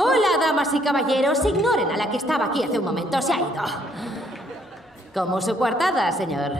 Hola, damas y caballeros. Ignoren a la que estaba aquí hace un momento. Se ha ido. Como su coartada, señor.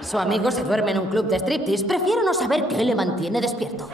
Su amigo se duerme en un club de striptease. Prefiero no saber qué le mantiene despierto.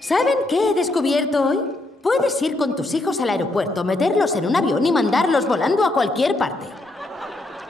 ¿Saben qué he descubierto hoy? Puedes ir con tus hijos al aeropuerto, meterlos en un avión y mandarlos volando a cualquier parte.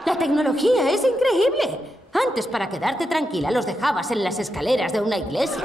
La tecnología es increíble. Antes, para quedarte tranquila, los dejabas en las escaleras de una iglesia.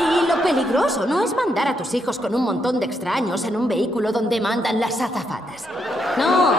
Y lo peligroso no es mandar a tus hijos con un montón de extraños en un vehículo donde mandan las azafatas. No.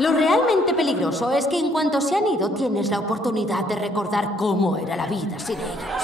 Lo realmente peligroso es que en cuanto se han ido tienes la oportunidad de recordar cómo era la vida sin ellos.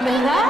¿Verdad?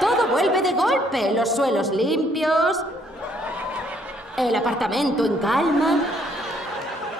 Todo vuelve de golpe. Los suelos limpios, el apartamento en calma,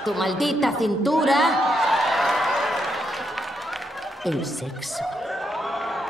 tu maldita cintura, el sexo.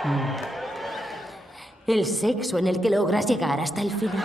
Mm. El sexo en el que logras llegar hasta el final.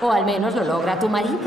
O al menos lo logra tu marido.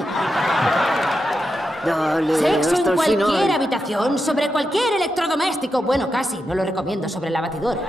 Dale, Sexo en cualquier habitación, sobre cualquier electrodoméstico. Bueno, casi, no lo recomiendo sobre la batidora.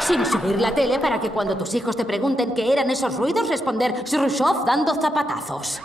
Sin subir la tele para que cuando tus hijos te pregunten qué eran esos ruidos, responder Khrushchev dando zapatazos.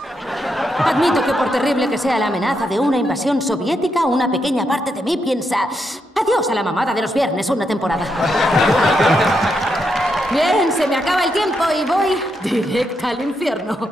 Admito que por terrible que sea la amenaza de una invasión soviética, una pequeña parte de mí piensa adiós a la mamada de los viernes una temporada. Bien, se me acaba el tiempo y voy directa al infierno.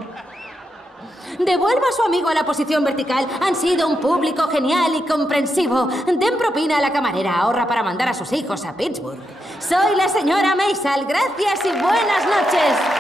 Devuelva a su amigo a la posición vertical. Han sido un público genial y comprensivo. Den propina a la camarera. Ahorra para mandar a sus hijos a Pittsburgh. Soy la señora Maisal. Gracias y buenas noches.